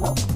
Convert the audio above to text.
Oh.